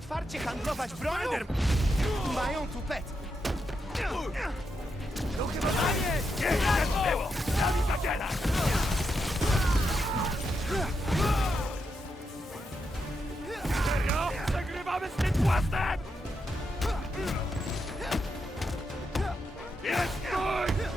otwarcie handlować bronią? Mają tu pet. Ruchy badanie! Nie było! Nami zadzielać! Serio? Przegrywamy z tym płastem! Jest mój!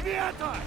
Zmietaj!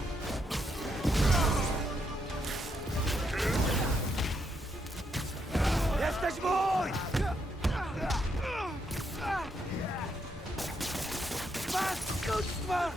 Paskudstwa!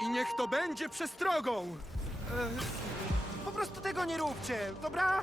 I niech to będzie przestrogą! E, po prostu tego nie róbcie, dobra?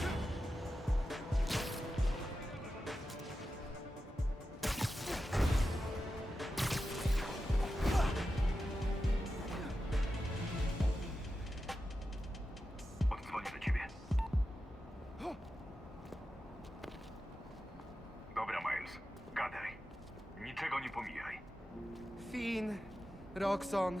Roxon,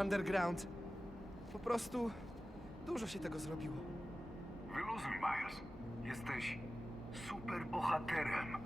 Underground. Po prostu dużo się tego zrobiło. Wyluzuj, Miles. Jesteś super bohaterem,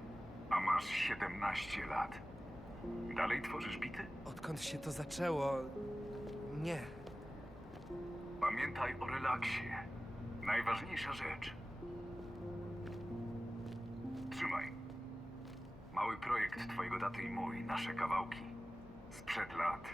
a masz 17 lat. Dalej tworzysz bity? Odkąd się to zaczęło... Nie. Pamiętaj o relaksie. Najważniejsza rzecz. Trzymaj. Mały projekt twojego taty i mój, nasze kawałki. Sprzed lat.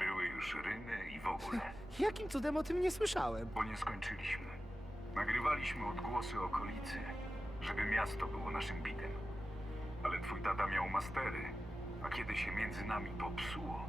Były już rymy i w ogóle. Jakim cudem o tym nie słyszałem? Bo nie skończyliśmy. Nagrywaliśmy odgłosy okolicy, żeby miasto było naszym bitem. Ale twój tata miał mastery, a kiedy się między nami popsuło...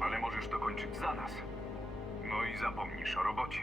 Ale możesz dokończyć za nas. No i zapomnisz o robocie.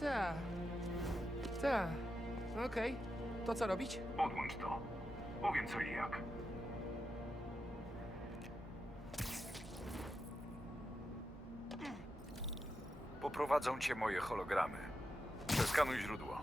Ta. Ta. Okej. To co robić? Podłącz to. Powiem co i jak. Poprowadzą cię moje hologramy. Przeskanuj źródło.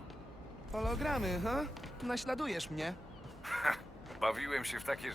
Hologramy, ha? Naśladujesz mnie? Bawiłem się w takie...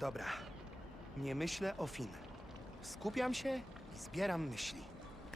Dobra. Nie myślę o Finn. Skupiam się i zbieram myśli.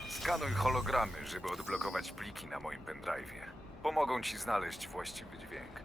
Skanuj hologramy, żeby odblokować pliki na moim pendrive'ie. Pomogą ci znaleźć właściwy dźwięk.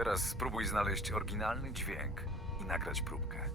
Teraz spróbuj znaleźć oryginalny dźwięk i nagrać próbkę.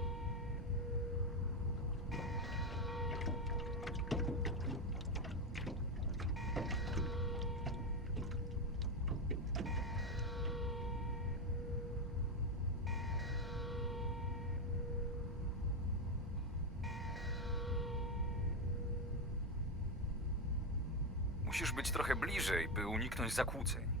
Musisz być trochę bliżej, by uniknąć zakłóceń.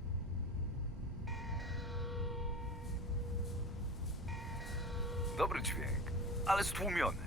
Dobry dźwięk, ale stłumiony.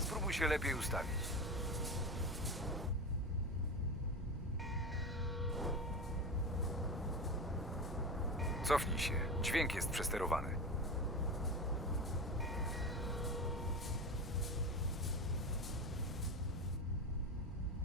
Spróbuj się lepiej ustawić. Cofnij się. Dźwięk jest przesterowany.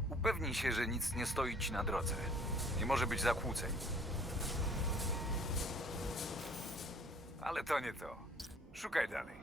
Upewnij się, że nic nie stoi ci na drodze. Nie może być zakłóceń. Ale to nie to. Szukaj dalej.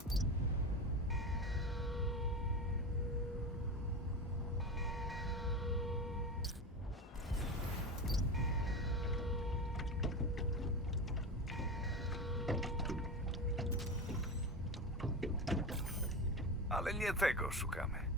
Ale nie tego szukamy.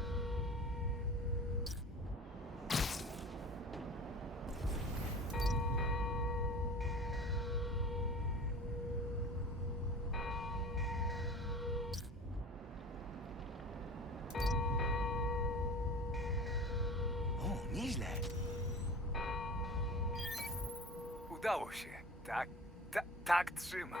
Udało się. Tak, ta, tak trzymaj.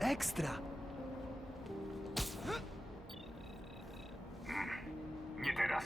Ekstra! Nie teraz.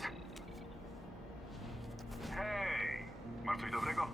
Hej! Masz coś dobrego?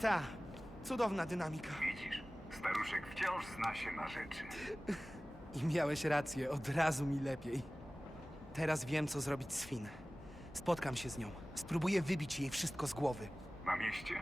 Ta, cudowna dynamika. Widzisz, staruszek wciąż zna się na rzeczy. I miałeś rację, od razu mi lepiej. Teraz wiem, co zrobić z Finn. Spotkam się z nią. Spróbuję wybić jej wszystko z głowy. Na mieście?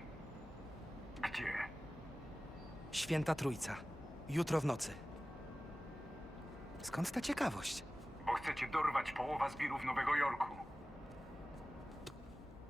Gdzie? Święta Trójca. Jutro w nocy. Skąd ta ciekawość? Bo chcecie dorwać połowa zbirów Nowego Jorku.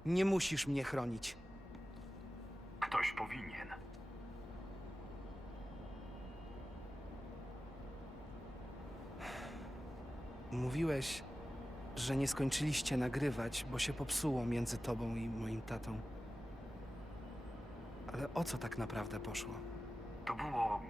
Nie musisz mnie chronić. Ktoś powinien. Mówiłeś, że nie skończyliście nagrywać, bo się popsuło między tobą i moim tatą. Ale o co tak naprawdę poszło? To było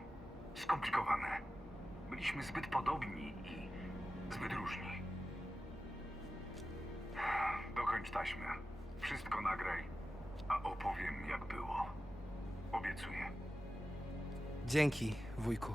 skomplikowane. Byliśmy zbyt podobni i zbyt różni. Dokończ taśmę. Wszystko nagraj, a opowiem jak było. Obiecuję. Dzięki, wujku.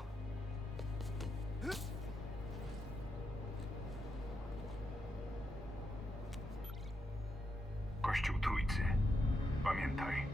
Pamiętaj,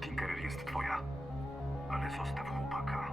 Tinkerer jest twoja, ale zostaw chłopaka.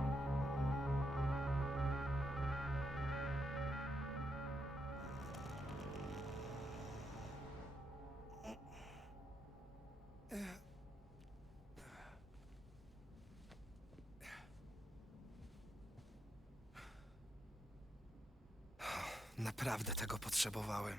Naprawdę tego potrzebowałem.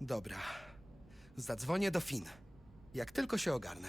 Dobra. Zadzwonię do Fin. Jak tylko się ogarnę.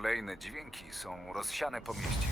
Kolejne dźwięki są rozsiane po mieście.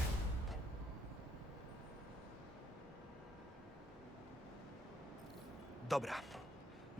Dobra.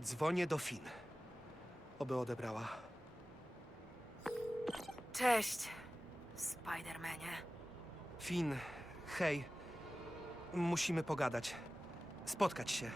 Dzwonię do Fin. Oby odebrała. Cześć, Spidermanie. Fin, hej. Musimy pogadać. Spotkać się.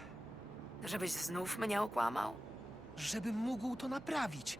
Żebyś znów mnie okłamał? Żebym mógł to naprawić.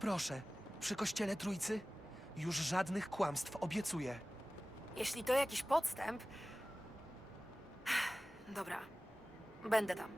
Proszę, przy kościele Trójcy już żadnych kłamstw obiecuję. Jeśli to jakiś podstęp... Dobra, będę tam.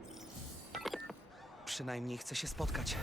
Przynajmniej chcę się spotkać.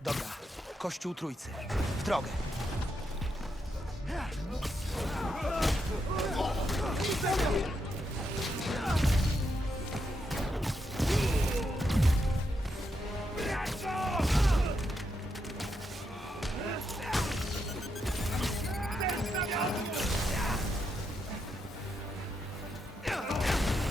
Dobra, kościół Trójcy. W drogę.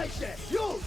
Poddaj się! Już!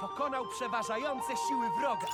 Pokonał przeważające siły wroga.